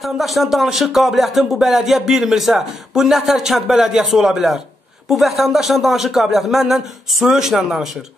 vətəndaşla danışıq qabiliyyətini bu bələdiyyə bilmirsə, bu nətər kənd bələdiyyəsi ola bilər? Bu vətəndaşla danışıq qabiliyyəti mənlə söyüşlə danışır.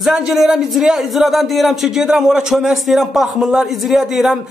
Zəng eləyirəm icraya, icradan deyirəm ki, gedirəm ora kömək istəyirəm, baxmırlar, icraya deyirəm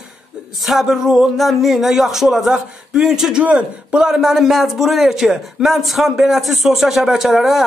səbirli ol, nə nə yaxşı olacaq. Bugünkü gün bunlar məni məcbur edir ki, mən çıxam beləçi sosial şəbəkələrə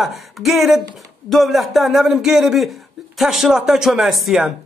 qeyri dövlətdən, nə bilim, qeyri bir təşkilatdan kömək istəyəm.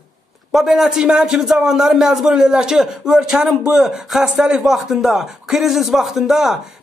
Və beləçik mənim kimi cavanları məcbur edirlər ki, ölkənin bu xəstəlik vaxtında, krizis vaxtında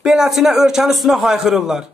beləçinə ölkənin üstünə hayxırırlar.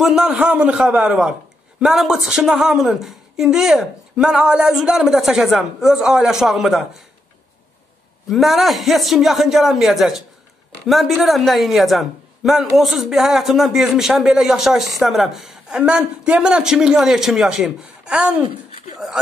Bundan hamının xəbəri var. Mənim bu çıxışımda hamının indi mən ailə üzvlərimi də çəkəcəm, öz ailə uşağımı da. Mənə heç kim yaxın gəlməyəcək. Mən bilirəm nə edəcəm. Mən onsuz həyatımdan bezmişəm, belə yaşayış istəmirəm. Mən demirəm ki, milyoner kimi yaşayım. Ən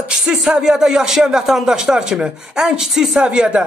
kiçik səviyyədə yaşayan vətəndaşlar kimi, ən kiçik səviyyədə.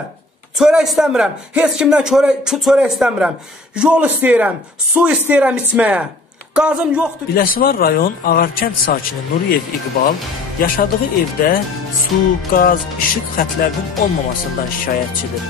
Çörək istəmirəm, heç kimdən çörək, çörək istəmirəm. Yol istəyirəm, su istəyirəm içməyə. Qazım yoxdur. Biləsuvar rayon Ağarkənd sakini Nuriyev İqbal yaşadığı evdə su, qaz, işıq xətlərinin olmamasından şikayətçidir.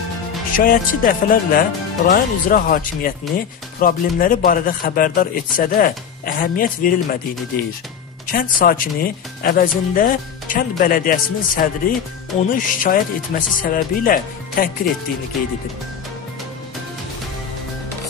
Şikayətçi dəfələrlə rayon icra hakimiyyətini problemləri barədə xəbərdar etsə də əhəmiyyət verilmədiyini deyir. Kənd sakini əvəzində kənd bələdiyyəsinin sədri onu şikayət etməsi səbəbilə təhqir etdiyini qeyd edib.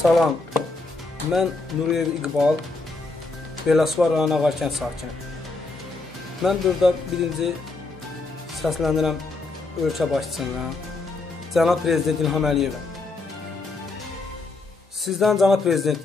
Salam. Mən Nuriyev İqbal Belasvar rayon Ağarkənd sakini. Mən burada birinci səslənirəm ölkə başçısına, cənab prezident İlham Əliyevə. Sizdən cənab prezident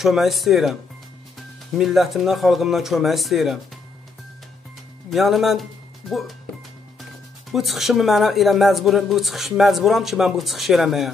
kömək istəyirəm. Millətimdən, xalqımdan kömək istəyirəm. Yəni mən bu bu çıxışımı mənə elə məcbur bu çıxış məcburam ki, mən bu çıxış eləməyə.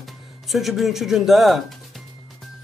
Çünki bugünkü gündə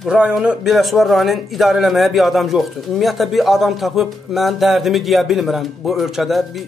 rayonu Biləsuvar rayonunun idarə eləməyə bir adam yoxdur. Ümumiyyətlə bir adam tapıb mən dərdimi deyə bilmirəm bu ölkədə. Bir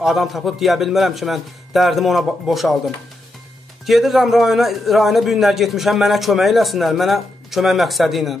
adam tapıb deyə bilmirəm ki, mən dərdimi ona boşaldım. Gedirəm rayona, rayona bu günlər getmişəm, mənə kömək eləsinlər, mənə kömək məqsədi ilə.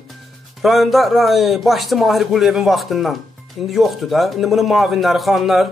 Rayonda ray, başçı Mahir Quliyevin vaxtından. İndi yoxdur da. İndi bunun mavinləri, xanlar,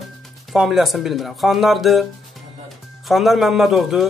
familiyasını bilmirəm. Xanlardır. Xanlar Məmmədovdur.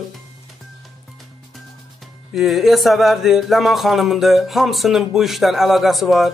Elsəvərdir, Ləman xanımındır. Hamısının bu işdən əlaqəsi var.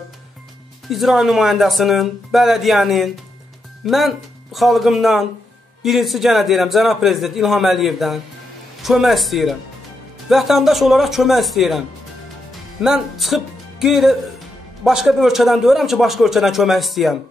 İcra nümayəndəsinin, bələdiyyənin. Mən xalqımdan birincisi yenə deyirəm, cənab prezident İlham Əliyevdən kömək istəyirəm. Vətəndaş olaraq kömək istəyirəm. Mən çıxıb qeyri başqa bir ölkədən deyirəm ki, başqa ölkədən kömək istəyirəm.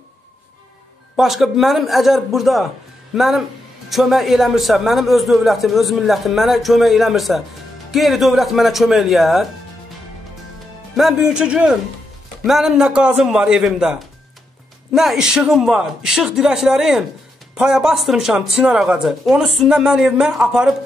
Başqa mənim əgər burada mənim kömək eləmirsə, mənim öz dövlətim, öz millətim mənə kömək eləmirsə, qeyri-dövlət mənə kömək eləyər. Mən bugünkü gün mənim nə qazım var evimdə, nə işığım var, işıq dirəklərim paya bastırmışam çinar ağacı. Onun üstündən mən evimə aparıb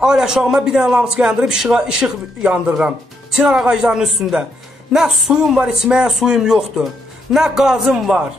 ailə uşağıma bir dənə lampoçka yandırıb işığa, işıq yandırıram. Çinar ağaclarının üstündə. Nə suyum var içməyə suyum yoxdur. Nə qazım var.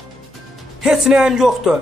Heç nəyim yoxdur.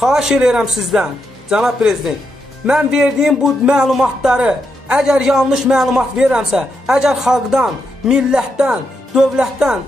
Xahiş edirəm sizdən, cənab prezident. Mən verdiyim bu məlumatları Əgər yanlış məlumat verirəmsə, əgər xalqdan, millətdən, dövlətdən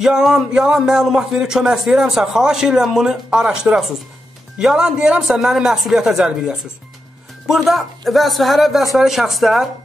yalan yalan məlumat verib kömək istəyirəmsə, xahiş edirəm bunu araşdırasınız. Yalan deyirəmsə, məni məsuliyyətə cəlb edəsiniz. Burada vəzifələrə vəzifəli şəxslər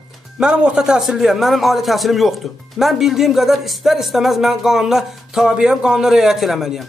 Mənim orta təhsilliyəm, mənim ali təhsilim yoxdur. Mən bildiyim qədər istər-istəməz mən qanuna tabiyəm, qanuna riayət eləməliyəm.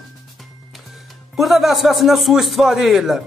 Burada vəzifəsindən sui-istifadə edirlər.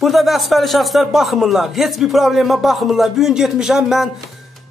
Burada vəzifəli şəxslər baxmırlar, heç bir problemə baxmırlar. Bu gün getmişəm mən,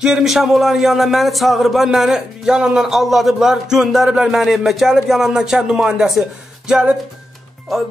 girmişəm onların yanına, məni çağırıblar, məni yanından alladıblar, göndəriblər məni evimə. Gəlib yanından kənd nümayəndəsi, gəlib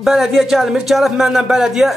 bələdiyyə gəlmir, gəlib məndən bələdiyyə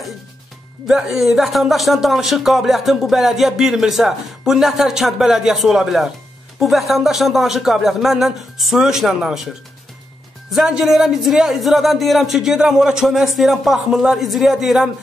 və e, vətəndaşla danışıq qabiliyyətini bu bələdiyyə bilmirsə, bu nətər kənd bələdiyyəsi ola bilər? Bu vətəndaşla danışıq qabiliyyəti mənlə söyüşlə danışır. Zəng eləyirəm icraya, icradan deyirəm ki, gedirəm ora kömək istəyirəm, baxmırlar, icraya deyirəm,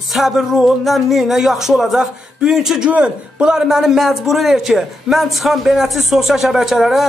səbirli ol, nə nə yaxşı olacaq. Bugünkü gün bunlar məni məcbur edir ki, mən çıxam beləçi sosial şəbəkələrə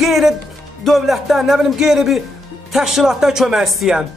qeyri dövlətdən, nə bilim, qeyri bir təşkilatdan kömək istəyəm.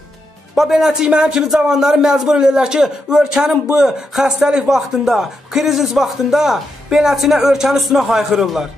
Və beləçik mənim kimi cavanları məcbur edirlər ki, ölkənin bu xəstəlik vaxtında, krizis vaxtında beləçinə ölkənin üstünə hayxırırlar.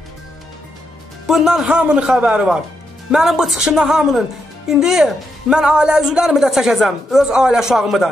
Bundan hamının xəbəri var. Mənim bu çıxışımda hamının indi mən ailə üzvlərimi də çəkəcəm, öz ailə uşağımı da.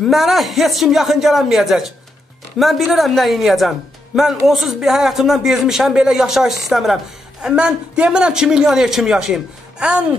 Mənə heç kim yaxın gəlməyəcək. Mən bilirəm nə edəcəm. Mən onsuz bir həyatımdan bezmişəm, belə yaşayış istəmirəm. Mən demirəm ki, milyoner kimi yaşayım. Ən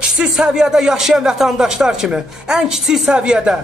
kiçik səviyyədə yaşayan vətəndaşlar kimi, ən kiçik səviyyədə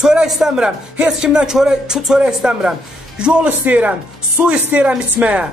çörək istəmirəm. Heç kimdən çörək çörək istəmirəm. Yol istəyirəm, su istəyirəm içməyə.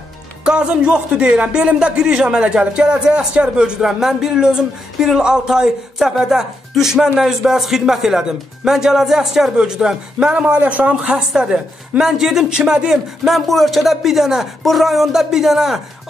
Qazım yoxdur deyirəm. Belimdə qrij əmələ gəlib. Gələcək əskər bölgüdürəm. Mən bir il özüm 1 il 6 ay cəbhədə düşmənlə üzbəyiz xidmət elədim. Mən gələcək əskər bölgüdürəm. Mənim ailə uşağım xəstədir. Mən gedim kimə deyim? Mən bu ölkədə bir dənə, bu rayonda bir dənə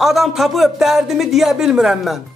adam tapıb dərdimi deyə bilmirəm mən.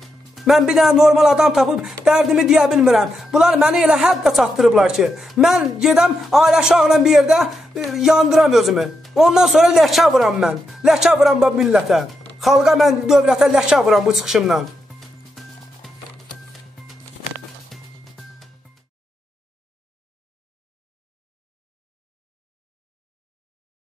Mən bir dənə normal adam tapıb dərdimi deyə bilmirəm. Bunlar məni elə həddə çatdırıblar ki, mən gedəm ailə uşaqla bir yerdə e, yandıram özümü. Ondan sonra ləkə vuram mən. Ləkə vuram bu millətə. Xalqa mən dövlətə ləkə vuram bu çıxışımla.